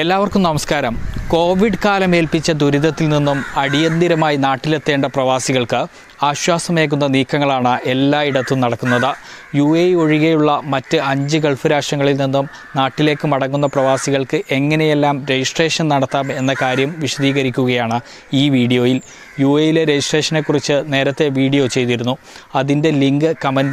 എല്ലാവർക്കും നമസ്കാരം. കോവിഡ് കാലം ഏൽപ്പിച്ച ദുരിതത്തിൽ നിന്നും അടിയന്തിരമായി നാട്ടിലെത്തേണ്ട പ്രവാസികൾക്ക് ആശ്വാസമേകുന്ന നീക്കങ്ങളാണ് എല്ലായിടത്തും നടക്കുന്നത്. യു എ ഒഴികെയുള്ള മറ്റ് അഞ്ച് ഗൾഫ് രാഷ്ട്രങ്ങളിൽ നിന്നും നാട്ടിലേക്ക് മടങ്ങുന്ന പ്രവാസികൾക്ക് എങ്ങനെയെല്ലാം രജിസ്ട്രേഷൻ നടത്താം എന്ന കാര്യം വിശദീകരിക്കുകയാണ് ഈ വീഡിയോയിൽ. യു എയിലെ രജിസ്ട്രേഷനെക്കുറിച്ച് നേരത്തെ വീഡിയോ ചെയ്തിരുന്നു. അതിന്റെ ലിങ്ക് കമന്റ്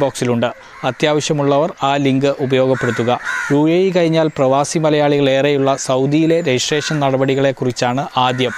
ബോക്സിലുണ്ട്. അത്യാവശ്യമുള്ളവർ ആ ലിങ്ക് ഉപയോഗപ്പെടുത്തുക. യു എ കഴിഞ്ഞാൽ പ്രവാസി മലയാളികളേറെയുള്ള സൗദിയിലെ രജിസ്ട്രേഷൻ നടപടികളെക്കുറിച്ചാണ് ആദ്യം.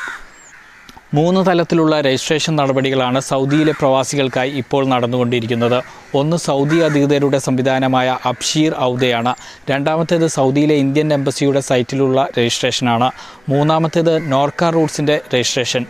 മൂന്ന് തലത്തിലുള്ള രജിസ്ട്രേഷൻ നടപടികളാണ് സൗദിയിലെ പ്രവാസികൾക്കായി ഇപ്പോൾ നടന്നുകൊണ്ടിരിക്കുന്നത്. ഒന്ന് സൗദി അധികൃതരുടെ സംവിധാനമായ അബ്ഷീർ ഔദയാണ്. രണ്ടാമത്തേത് സൗദിയിലെ ഇന്ത്യൻ എംബസിയുടെ സൈറ്റിലുള്ള രജിസ്ട്രേഷനാണ്. മൂന്നാമത്തേത് നോർക്ക റൂട്ട്സിന്റെ രജിസ്ട്രേഷൻ.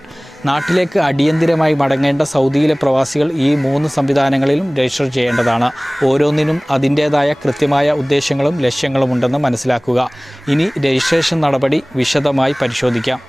നാട്ടിലേക്ക് അടിയന്തിരമായി മടങ്ങേണ്ട സൗദിയിലെ പ്രവാസികൾ ഈ മൂന്ന് സംവിധാനങ്ങളിലും രജിസ്റ്റർ ചെയ്യേണ്ടതാണ്. ഓരോന്നിനും അതിന്റേതായ കൃത്യമായ ഉദ്ദേശങ്ങളും ലക്ഷ്യങ്ങളും ഉണ്ടെന്ന് മനസ്സിലാക്കുക. ഇനി രജിസ്ട്രേഷൻ നടപടി വിശദമായി പരിശോധിക്കാം.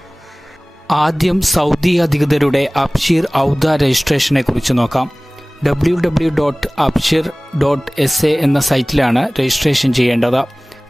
ആദ്യം സൗദി അധികൃതരുടെ അബ്ഷീർ ഔദ രജിസ്ട്രേഷനെ കുറിച്ച് നോക്കാം. W W dot Absher dot S A എന്ന സൈറ്റിലാണ് രജിസ്ട്രേഷൻ ചെയ്യേണ്ടത്.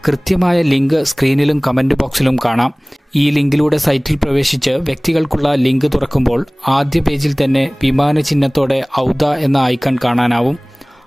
കൃത്യമായ ലിങ്ക് സ്ക്രീനിലും കമന്റ് ബോക്സിലും കാണാം. ഈ ലിങ്കിലൂടെ സൈറ്റിൽ പ്രവേശിച്ച് വ്യക്തികൾക്കുള്ള ലിങ്ക് തുറക്കുമ്പോൾ ആദ്യ പേജിൽ തന്നെ വിമാന ചിഹ്നത്തോടെ ഔദ എന്ന ഐക്കൺ കാണാനാവും.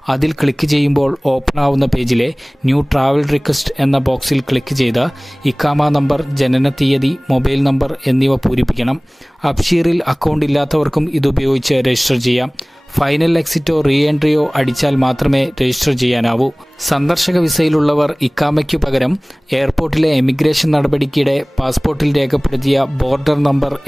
അതിൽ ക്ലിക്ക് ചെയ്യുമ്പോൾ ഓപ്പൺ ആവുന്ന പേജിലെ ന്യൂ ട്രാവൽ റിക്വസ്റ്റ് എന്ന ബോക്സിൽ ക്ലിക്ക് ചെയ്ത് ഇക്കാമ നമ്പർ ജനന തീയതി മൊബൈൽ നമ്പർ എന്നിവ പൂരിപ്പിക്കണം. അബ്ഷീറിൽ അക്കൗണ്ട് ഇല്ലാത്തവർക്കും ഇതുപയോഗിച്ച് രജിസ്റ്റർ ചെയ്യാം. ഫൈനൽ എക്സിറ്റോ റീ എൻട്രിയോ അടിച്ചാൽ മാത്രമേ രജിസ്റ്റർ ചെയ്യാനാവൂ. സന്ദർശക വിസയിലുള്ളവർ ഇക്കാമയ്ക്കു പകരം എയർപോർട്ടിലെ എമിഗ്രേഷൻ നടപടിക്കിടെ പാസ്പോർട്ടിൽ രേഖപ്പെടുത്തിയ ബോർഡർ നമ്പർ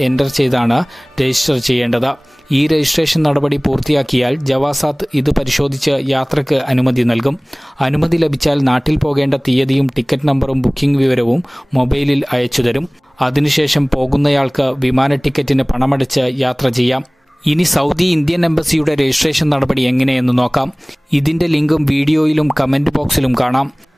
എന്റർ ചെയ്താണ് രജിസ്റ്റർ ചെയ്യേണ്ടത്. ഈ രജിസ്ട്രേഷൻ നടപടി പൂർത്തിയാക്കിയാൽ ജവാസാത്ത് ഇത് പരിശോധിച്ച് യാത്രയ്ക്ക് അനുമതി നൽകും. അനുമതി ലഭിച്ചാൽ നാട്ടിൽ പോകേണ്ട തീയതിയും ടിക്കറ്റ് നമ്പറും ബുക്കിംഗ് വിവരവും മൊബൈലിൽ അയച്ചു തരും അതിനുശേഷം പോകുന്നയാൾക്ക് വിമാന ടിക്കറ്റിന് പണമടച്ച് യാത്ര ചെയ്യാം. ഇനി സൗദി ഇന്ത്യൻ എംബസിയുടെ രജിസ്ട്രേഷൻ നടപടി എങ്ങനെയെന്ന് നോക്കാം. ഇതിന്റെ ലിങ്കും വീഡിയോയിലും കമന്റ് ബോക്സിലും കാണാം.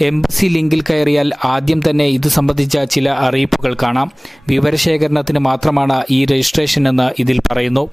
എംബസി ലിങ്കിൽ കയറിയാൽ ആദ്യം തന്നെ ഇത് സംബന്ധിച്ച ചില അറിയിപ്പുകൾ കാണാം. വിവരശേഖരണത്തിന് മാത്രമാണ് ഈ രജിസ്ട്രേഷൻ എന്ന് ഇതിൽ പറയുന്നു.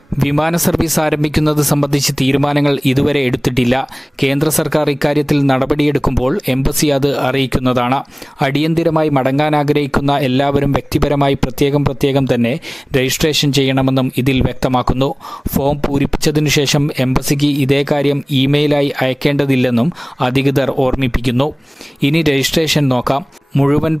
വിമാന സർവീസ് ആരംഭിക്കുന്നത് സംബന്ധിച്ച് തീരുമാനങ്ങൾ ഇതുവരെ എടുത്തിട്ടില്ല. കേന്ദ്ര സർക്കാർ ഇക്കാര്യത്തിൽ നടപടിയെടുക്കുമ്പോൾ എംബസി അത് അറിയിക്കുന്നതാണ്. അടിയന്തിരമായി മടങ്ങാൻ ആഗ്രഹിക്കുന്ന എല്ലാവരും വ്യക്തിപരമായി പ്രത്യേകം പ്രത്യേകം തന്നെ രജിസ്ട്രേഷൻ ചെയ്യണമെന്നും ഇതിൽ വ്യക്തമാക്കുന്നു. ഫോം പൂരിപ്പിച്ചതിനു ശേഷം എംബസിക്ക് ഇതേ കാര്യം ഇമെയിലായി അയക്കേണ്ടതില്ലെന്നും അധികൃതർ ഓർമ്മിപ്പിക്കുന്നു. ഇനി രജിസ്ട്രേഷൻ നോക്കാം. മുഴുവൻ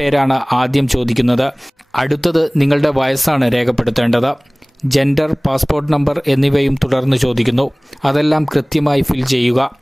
പേരാണ് ആദ്യം ചോദിക്കുന്നത്. അടുത്തത് നിങ്ങളുടെ വയസ്സാണ് രേഖപ്പെടുത്തേണ്ടത്. ജെൻഡർ പാസ്പോർട്ട് നമ്പർ എന്നിവയും തുടർന്ന് ചോദിക്കുന്നു. അതെല്ലാം കൃത്യമായി ഫിൽ ചെയ്യുക.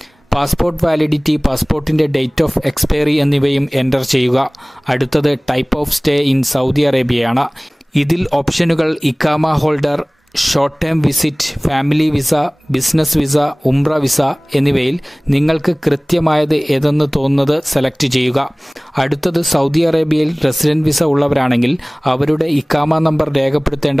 പാസ്പോർട്ട് വാലിഡിറ്റി പാസ്പോർട്ടിന്റെ ഡേറ്റ് ഓഫ് എക്സ്പയറി എന്നിവയും എന്റർ ചെയ്യുക. അടുത്തത് type of stay in Saudi അറേബ്യയാണ്. ഇതിൽ ഓപ്ഷനുകൾ ഇക്കാമ holder short term visit family visa business visa ഉംറ വിസ എന്നിവയിൽ നിങ്ങൾക്ക് കൃത്യമായത് ഏതെന്ന് തോന്നുന്നത് സെലക്ട് ചെയ്യുക. അടുത്തത് സൗദി അറേബ്യയിൽ റെസിഡന്റ് വിസ ഉള്ളവരാണെങ്കിൽ അവരുടെ ഇക്കാമ നമ്പർ രേഖപ്പെടുത്തേണ്ട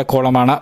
കോളമാണ്.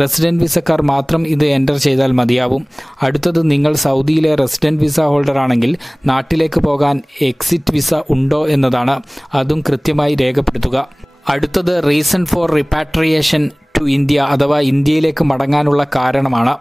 റെസിഡന്റ് വിസക്കാർ മാത്രം ഇത് എന്റർ ചെയ്താൽ മതിയാവും. അടുത്തത് നിങ്ങൾ സൗദിയിലെ റെസിഡന്റ് വിസ ഹോൾഡർ ആണെങ്കിൽ നാട്ടിലേക്ക് പോകാൻ എക്സിറ്റ് വിസ ഉണ്ടോ എന്നതാണ്. അതും കൃത്യമായി രേഖപ്പെടുത്തുക. അടുത്തത് reason for repatriation to India അഥവാ ഇന്ത്യയിലേക്ക് മടങ്ങാനുള്ള കാരണമാണ്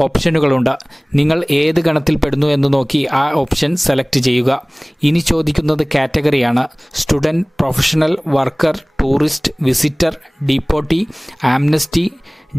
ഓപ്ഷനുകളുണ്ട്. നിങ്ങൾ ഏത് ഗണത്തിൽപ്പെടുന്നു എന്ന് നോക്കി ആ ഓപ്ഷൻ സെലക്ട് ചെയ്യുക. ഇനി ചോദിക്കുന്നത് കാറ്റഗറിയാണ്. Student professional worker tourist visitor deportee amnesty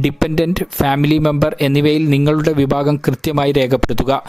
dependent family member എന്നിവയിൽ നിങ്ങളുടെ വിഭാഗം കൃത്യമായി രേഖപ്പെടുത്തുക.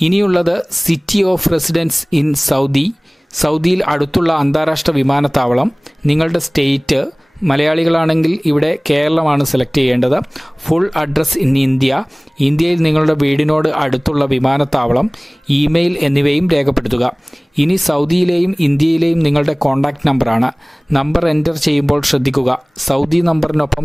ഇനിയുള്ളത് city of residence in Saudi. സൗദിയിൽ അടുത്തുള്ള അന്താരാഷ്ട്ര വിമാനത്താവളം. നിങ്ങളുടെ സ്റ്റേറ്റ് മലയാളികളാണെങ്കിൽ ഇവിടെ കേരളമാണ് സെലക്ട് ചെയ്യേണ്ടത്. ഫുൾ അഡ്രസ് ഇൻ ഇന്ത്യ ഇന്ത്യയിൽ നിങ്ങളുടെ വീടിനോട് അടുത്തുള്ള വിമാനത്താവളം ഇമെയിൽ എന്നിവയും രേഖപ്പെടുത്തുക. ഇനി സൗദിയിലെയും ഇന്ത്യയിലെയും നിങ്ങളുടെ കോൺടാക്റ്റ് നമ്പറാണ് നമ്പർ എന്റർ ചെയ്യുമ്പോൾ ശ്രദ്ധിക്കുക. സൗദി നമ്പറിനൊപ്പം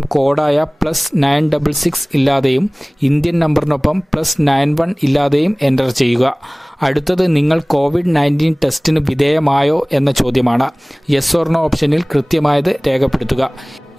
കോഡായ പ്ലസ് നയൻ ഡബിൾ സിക്സ് ഇല്ലാതെയും ഇന്ത്യൻ നമ്പറിനൊപ്പം പ്ലസ് നയൻ വൺ ഇല്ലാതെയും എന്റർ ചെയ്യുക. അടുത്തത് നിങ്ങൾ കോവിഡ് നയന്റീൻ ടെസ്റ്റിന് വിധേയമായോ എന്ന ചോദ്യമാണ്. യെസ് ഓർണോ ഓപ്ഷനിൽ കൃത്യമായത് രേഖപ്പെടുത്തുക.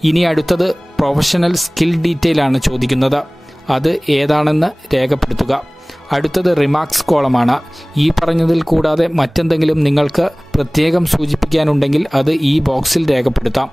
ഇനി അടുത്തത് പ്രൊഫഷണൽ സ്കിൽ ഡീറ്റെയിൽ ആണ് ചോദിക്കുന്നത്. അത് ഏതാണെന്ന് രേഖപ്പെടുത്തുക. അടുത്തത് റിമാർക്സ് കോളമാണ് ഈ പറഞ്ഞതിൽ കൂടാതെ മറ്റെന്തെങ്കിലും നിങ്ങൾക്ക് പ്രത്യേകം സൂചിപ്പിക്കാനുണ്ടെങ്കിൽ അത് ഈ ബോക്സിൽ രേഖപ്പെടുത്താം.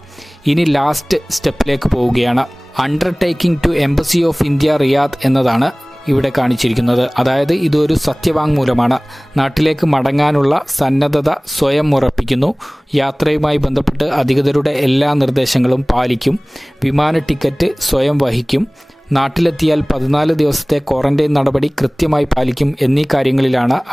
ഇനി ലാസ്റ്റ് സ്റ്റെപ്പിലേക്ക് പോവുകയാണ്. Undertaking to embassy of India Riyadh എന്നതാണ് ഇവിടെ കാണിച്ചിരിക്കുന്നത്. അതായത് ഇതൊരു സത്യവാങ്മൂലമാണ്. നാട്ടിലേക്ക് മടങ്ങാനുള്ള സന്നദ്ധത സ്വയം ഉറപ്പിക്കുന്നു. യാത്രയുമായി ബന്ധപ്പെട്ട് അധികൃതരുടെ എല്ലാ നിർദ്ദേശങ്ങളും പാലിക്കും. വിമാന ടിക്കറ്റ് സ്വയം വഹിക്കും. നാട്ടിലെത്തിയാൽ പതിനാല് ദിവസത്തെ ക്വാറന്റൈൻ നടപടി കൃത്യമായി പാലിക്കും എന്നീ കാര്യങ്ങളിലാണ്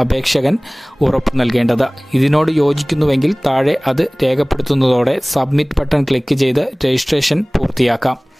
അപേക്ഷകൻ ഉറപ്പ് നൽകേണ്ടത്. ഇതിനോട് യോജിക്കുന്നുവെങ്കിൽ താഴെ അത് രേഖപ്പെടുത്തുന്നതോടെ സബ്മിറ്റ് ബട്ടൺ ക്ലിക്ക് ചെയ്ത് രജിസ്ട്രേഷൻ പൂർത്തിയാക്കാം.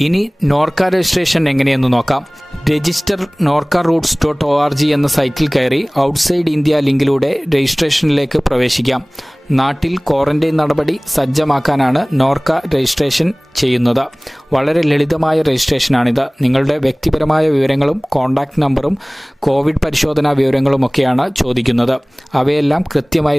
ഇനി നോർക്ക രജിസ്ട്രേഷൻ എങ്ങനെയെന്ന് നോക്കാം. Register Norka Roots dot O R G എന്ന സൈറ്റിൽ കയറി ഔട്ട്സൈഡ് ഇന്ത്യ ലിങ്കിലൂടെ രജിസ്ട്രേഷനിലേക്ക് പ്രവേശിക്കാം. നാട്ടിൽ ക്വാറന്റൈൻ നടപടി സജ്ജമാക്കാനാണ് നോർക്ക രജിസ്ട്രേഷൻ ചെയ്യുന്നത്. വളരെ ലളിതമായ രജിസ്ട്രേഷനാണിത്. നിങ്ങളുടെ വ്യക്തിപരമായ വിവരങ്ങളും കോൺടാക്റ്റ് നമ്പറും കോവിഡ് പരിശോധനാ വിവരങ്ങളുമൊക്കെയാണ് ചോദിക്കുന്നത്. അവയെല്ലാം കൃത്യമായി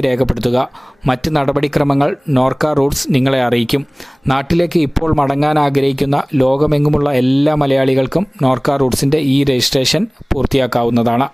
രേഖപ്പെടുത്തുക. മറ്റ് നടപടിക്രമങ്ങൾ നോർക്ക റൂട്ട്സ് നിങ്ങളെ അറിയിക്കും. നാട്ടിലേക്ക് ഇപ്പോൾ മടങ്ങാൻ ആഗ്രഹിക്കുന്ന ലോകമെങ്ങുമുള്ള എല്ലാ മലയാളികൾക്കും നോർക്ക റൂട്ട്സിന്റെ ഈ രജിസ്ട്രേഷൻ പൂർത്തിയാക്കാവുന്നതാണ്.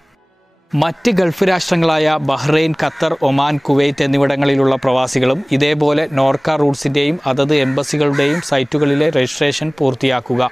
മറ്റ് ഗൾഫ് രാഷ്ട്രങ്ങളായ ബഹ്റൈൻ ഖത്തർ ഒമാൻ കുവൈറ്റ് എന്നിവിടങ്ങളിലുള്ള പ്രവാസികളും ഇതേപോലെ നോർക്ക റൂട്ട്സിന്റെയും അതത് എംബസികളുടെയും സൈറ്റുകളിലെ രജിസ്ട്രേഷൻ പൂർത്തിയാക്കുക.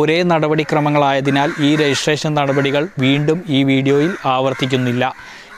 ഒരേ നടപടിക്രമങ്ങളായതിനാൽ ഈ രജിസ്ട്രേഷൻ നടപടികൾ വീണ്ടും ഈ വീഡിയോയിൽ ആവർത്തിക്കുന്നില്ല.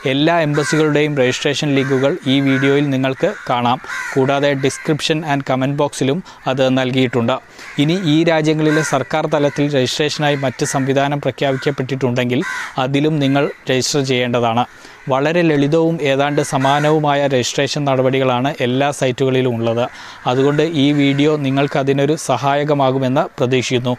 എല്ലാ എംബസികളുടെയും രജിസ്ട്രേഷൻ ലിങ്കുകൾ ഈ വീഡിയോയിൽ നിങ്ങൾക്ക് കാണാം. കൂടാതെ ഡിസ്ക്രിപ്ഷൻ ആൻഡ് കമന്റ് ബോക്സിലും അത് നൽകിയിട്ടുണ്ട്. ഇനി ഈ രാജ്യങ്ങളിലെ സർക്കാർ തലത്തിൽ രജിസ്ട്രേഷനായി മറ്റ് സംവിധാനം പ്രഖ്യാപിക്കപ്പെട്ടിട്ടുണ്ടെങ്കിൽ അതിലും നിങ്ങൾ രജിസ്റ്റർ ചെയ്യേണ്ടതാണ്. വളരെ ലളിതവും ഏതാണ്ട് സമാനവുമായ രജിസ്ട്രേഷൻ നടപടികളാണ് എല്ലാ സൈറ്റുകളിലും ഉള്ളത്. അതുകൊണ്ട് ഈ വീഡിയോ നിങ്ങൾക്ക് അതിനൊരു സഹായകമാകുമെന്ന് പ്രതീക്ഷിക്കുന്നു.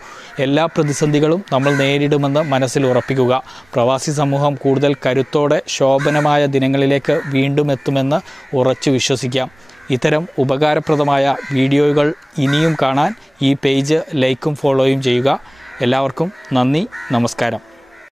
എല്ലാ പ്രതിസന്ധികളും നമ്മൾ നേരിടുമെന്ന് മനസ്സിൽ ഉറപ്പിക്കുക. പ്രവാസി സമൂഹം കൂടുതൽ കരുത്തോടെ ശോഭനമായ ദിനങ്ങളിലേക്ക് വീണ്ടും എത്തുമെന്ന് ഉറച്ചു വിശ്വസിക്കാം. ഇത്തരം ഉപകാരപ്രദമായ വീഡിയോകൾ ഇനിയും കാണാൻ ഈ പേജ് ലൈക്കും ഫോളോയും ചെയ്യുക. എല്ലാവർക്കും നന്ദി നമസ്കാരം.